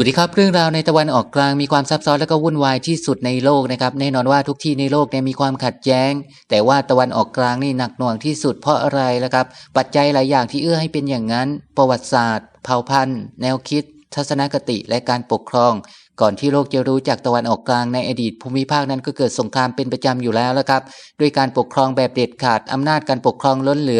สวัสดีครับเรื่องราวในตะวันออกกลางมีความซับซ้อนและก็วุ่นวายที่สุดในโลกนะครับแน่นอนว่าทุกที่ในโลกเนี่ยมีความขัดแย้ง แต่ว่าตะวันออกกลางนี่หนักหน่วงที่สุดเพราะอะไรละครับ ปัจจัยหลายอย่างที่เอื้อให้เป็นอย่างนั้น ประวัติศาสตร์ เผ่าพันธุ์ แนวคิด ทัศนคติและการปกครอง ก่อนที่โลกจะรู้จักตะวันออกกลางในอดีตภูมิภาคนั้นก็เกิดสงครามเป็นประจำอยู่แล้วละครับ ด้วยการปกครองแบบเด็ดขาดอำนาจการปกครองล้นเหลื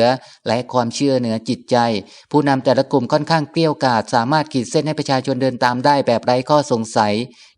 อ และความเชื่อเหนือจิตใจ ผู้นำแต่ละกลุ่มค่อนข้างเกลี้ยวกล่อมสามารถขีดเส้นให้ประชาชนเดินตามได้แบบไร้ข้อสงสัย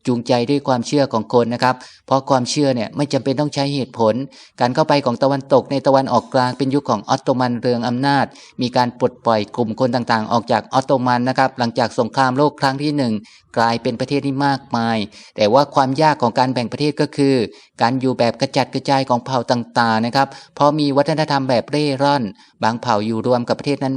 จูงใจด้วยความเชื่อของคนนะครับ เพราะความเชื่อเนี่ยไม่จำเป็นต้องใช้เหตุผล การเข้าไปของตะวันตกในตะวันออกกลางเป็นยุคของออตโตมันเรืองอำนาจ มีการปลดปล่อยกลุ่มคนต่างๆ ออกจากออตโตมันนะครับหลังจากสงครามโลกครั้งที่หนึ่งกลายเป็นประเทศที่มากมาย แต่ว่าความยากของการแบ่งประเทศก็คือ การอยู่แบบกระจัดกระจายของเผ่าต่างๆนะครับเพราะมีวัฒนธรรมแบบเร่ร่อน บางเผ่าอยู่รวมกับประเทศนั้น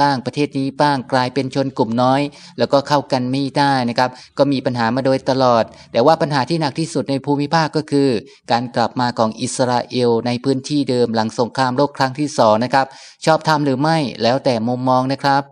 บ้าง ประเทศนี้บ้างกลายเป็นชนกลุ่มน้อย แล้วก็เข้ากันไม่ได้นะครับก็มีปัญหามาโดยตลอดแต่ว่าปัญหาที่หนักที่สุดในภูมิภาคก็คือ การกลับมาของอิสราเอลในพื้นที่เดิมหลังสงครามโลกครั้งที่สองนะครับ ชอบทำหรือไม่แล้วแต่มุมมองนะครับ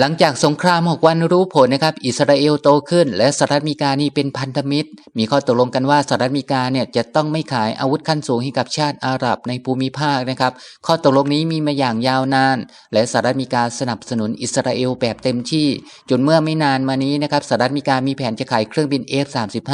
หลังจากสงคราม6วันรู้ผลนะครับ อิสราเอลโตขึ้น และสหรัฐอเมริกานี่เป็นพันธมิตร มีข้อตกลงกันว่าสหรัฐอเมริกาเนี่ยจะต้องไม่ขายอาวุธขั้นสูงให้กับชาติอาหรับในภูมิภาคนะครับ ข้อตกลงนี้มีมาอย่างยาวนาน และสหรัฐอเมริกาสนับสนุนอิสราเอลแบบเต็มที่จนเมื่อไม่นานมานี้นะครับสหรัฐอเมริกามีแผนจะขายเครื่องบิน F-35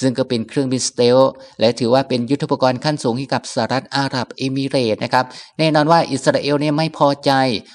ซึ่งก็เป็นเครื่องบินสเตลและถือว่าเป็นยุทธปกรณ์ขั้นสูงให้กับสหรัฐอาหรับเอมิเรต์นะครับแน่นอนว่าอิสราเอลเนี่ยไม่พอใจ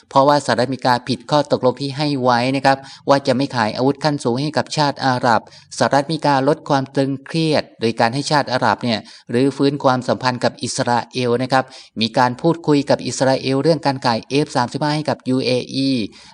เพราะว่าสหรัฐอเมริกาผิดข้อตกลงที่ให้ไว้นะครับว่าจะไม่ขายอาวุธขั้นสูงให้กับชาติอาหรับสหรัฐมริการลดความตึงเครียด โดยการให้ชาติอาหรับเนี่ยหรือฟื้นความสัมพันธ์กับอิสราเอลนะครับมีการพูดคุยกับอิสราเอลเรื่องการขาย F35 ให้กับ UAE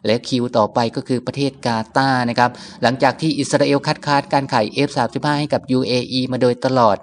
และคิวต่อไปก็คือประเทศกาตาร์นะครับหลังจากที่อิสราเอลคัดค้านการขาย F35 ให้กับ UAE มาโดยตลอด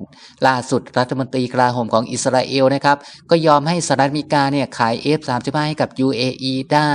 ล่าสุดรัฐมนตรีกลาโหมของอิสราเอลนะครับก็ยอมให้สหรัฐอเมริกาเนี่ยขาย F35 ให้กับ UAE ได้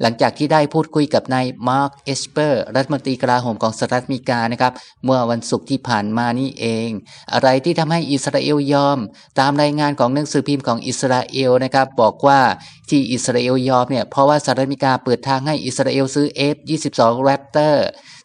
หลังจากที่ได้พูดคุยกับนายมาร์คเอสเปอร์รัฐมนตรีกลาโหมของสหรัฐอเมริกานะครับเมื่อวันศุกร์ที่ผ่านมานี่เอง อะไรที่ทำให้อิสราเอลยอม ตามรายงานของหนังสือพิมพ์ของอิสราเอลนะครับบอกว่าที่อิสราเอลยอมเนี่ยเพราะว่าสหรัฐอเมริกาเปิดทางให้อิสราเอลซื้อ F22 Raptor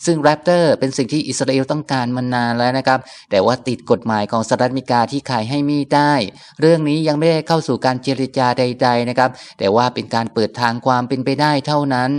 ซึ่งแรปเตอร์เป็นสิ่งที่อิสราเอลต้องการมานานแล้วนะครับ แต่ว่าติดกฎหมายของสหรัฐอเมริกาที่ขายให้มีได้ เรื่องนี้ยังไม่ได้เข้าสู่การเจรจาใด ๆนะครับ แต่ว่าเป็นการเปิดทางความเป็นไปได้เท่านั้น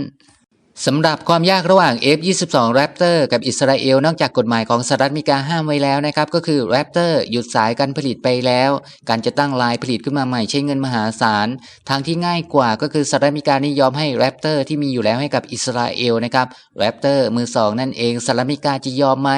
สำหรับความยากระหว่าง F22 Raptor กับอิสราเอลนอกจากกฎหมายของสหรัฐอเมริกาห้ามไว้แล้วนะครับ ก็คือ Raptor หยุดสายการผลิตไปแล้ว การจะตั้งลายผลิตขึ้นมาใหม่ใช้เงินมหาศาล ทางที่ง่ายกว่าก็คือสหรัฐอเมริกานี่ยอมให้ Raptor ที่มีอยู่แล้วให้กับอิสราเอลนะครับ Raptor มือสองนั่นเองสหรัฐอเมริกาจะยอมไหม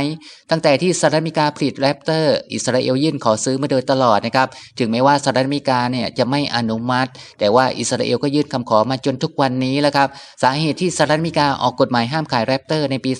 ตั้งแต่ที่สหรัฐอเมริกาผลิต Raptor อิสราเอลยื่นขอซื้อมาโดยตลอดนะครับถึงแม้ว่าสหรัฐอเมริกาเนี่ยจะไม่อนุมัติ แต่ว่าอิสราเอลก็ยื่นคำขอมาจนทุกวันนี้แล้วครับสาเหตุที่สหรัฐอเมริกาออกกฎหมายห้ามขายแรปเตอร์ในปี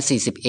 2541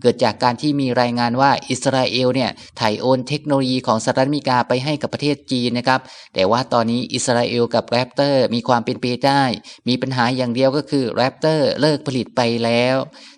เกิดจากการที่มีรายงานว่าอิสราเอลเนี่ยถ่ายโอนเทคโนโลยีของสหรัฐอเมริกาไปให้กับประเทศจีนนะครับ แต่ว่าตอนนี้อิสราเอลกับแรปเตอร์มีความเป็นไปได้ มีปัญหาอย่างเดียวก็คือแรปเตอร์เลิกผลิตไปแล้ว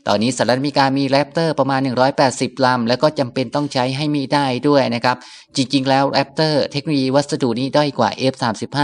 ตอนนี้สหรัฐอเมริกามีแรปเตอร์ประมาณ 180 ลำ แล้วก็จำเป็นต้องใช้ให้มีได้ด้วยนะครับ จริง ๆ แล้วแรปเตอร์เทคโนโลยีวัสดุนี้ด้อยกว่า F35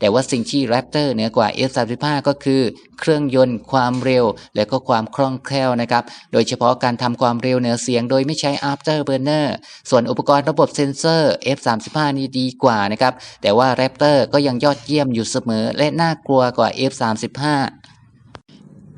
แต่ว่าสิ่งที่แรปเตอร์เหนือกว่า F35 ก็คือเครื่องยนต์ความเร็ว และก็ความคล่องแคล่วนะครับ โดยเฉพาะการทำความเร็วเหนือเสียงโดยไม่ใช้ afterburner ส่วนอุปกรณ์ระบบเซ็นเซอร์ F35 นี่ดีกว่านะครับ แต่ว่าแรปเตอร์ก็ยังยอดเยี่ยมอยู่เสมอและน่ากลัวกว่า F35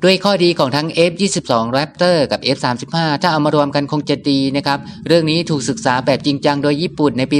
ด้วยข้อดีของทั้ง F22 Raptor กับ F35 ถ้าเอามารวมกันคงจะดีนะครับ เรื่องนี้ถูกศึกษาแบบจริงจังโดยญี่ปุ่นในปี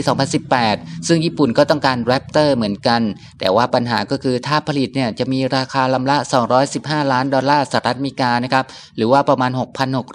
2018 ซึ่งญี่ปุ่นก็ต้องการ Raptor เหมือนกัน แต่ว่าปัญหาก็คือถ้าผลิตเนี่ยจะมีราคาลำละ 215 ล้านดอลลาร์สหรัฐอเมริกานะครับ หรือว่าประมาณ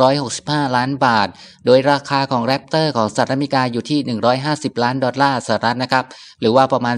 6,665 ล้านบาท โดยราคาของ Raptor ของสหรัฐอเมริกาอยู่ที่ 150 ล้านดอลลาร์สหรัฐนะครับ หรือว่าประมาณ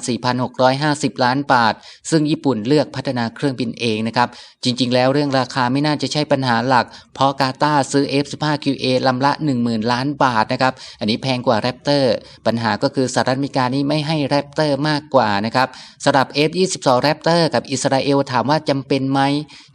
4,650 ล้านบาท ซึ่งญี่ปุ่นเลือกพัฒนาเครื่องบินเองนะครับ จริง ๆ แล้วเรื่องราคาไม่น่าจะใช่ปัญหาหลัก เพราะกาตาซื้อ F15QA ลำละ 10,000 ล้านบาทนะครับ อันนี้แพงกว่าแรปเตอร์ ปัญหาก็คือสหรัฐอเมริกานี่ไม่ให้แรปเตอร์มากกว่านะครับสำหรับ F22 Raptor กับอิสราเอลถามว่าจำเป็นไหม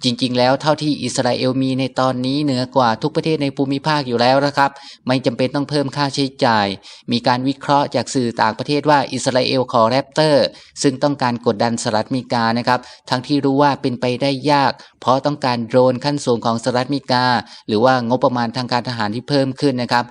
จริง ๆ แล้วเท่าที่อิสราเอลมีในตอนนี้เหนือกว่าทุกประเทศในภูมิภาคอยู่แล้วนะครับ ไม่จำเป็นต้องเพิ่มค่าใช้จ่าย มีการวิเคราะห์จากสื่อต่างประเทศว่าอิสราเอลขอแรปเตอร์ซึ่งต้องการกดดันสหรัฐอเมริกานะครับ ทั้งที่รู้ว่าเป็นไปได้ยาก เพราะต้องการการโดรนขั้นสูงของสหรัฐอเมริกา หรือว่างบประมาณทางการทหารที่เพิ่มขึ้นนะครับ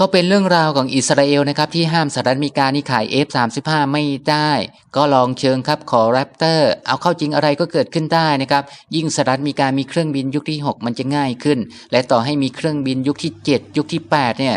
ก็เป็นเรื่องราวของอิสราเอลนะครับที่ห้ามสหรัฐอเมริกานี่ขาย F35 ไม่ได้ ก็ลองเชิงครับขอแรปเตอร์เอาเข้าจริงอะไรก็เกิดขึ้นได้นะครับ ยิ่งสหรัฐอเมริกามีเครื่องบินยุคที่ 6 มันจะง่ายขึ้น และต่อให้มีเครื่องบินยุคที่ 7 ยุคที่ 8 เนี่ย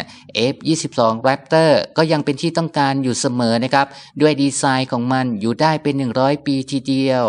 F22 Raptor ก็ยังเป็นที่ต้องการอยู่เสมอนะครับ ด้วยดีไซน์ของมันอยู่ได้เป็น 100 ปีทีเดียว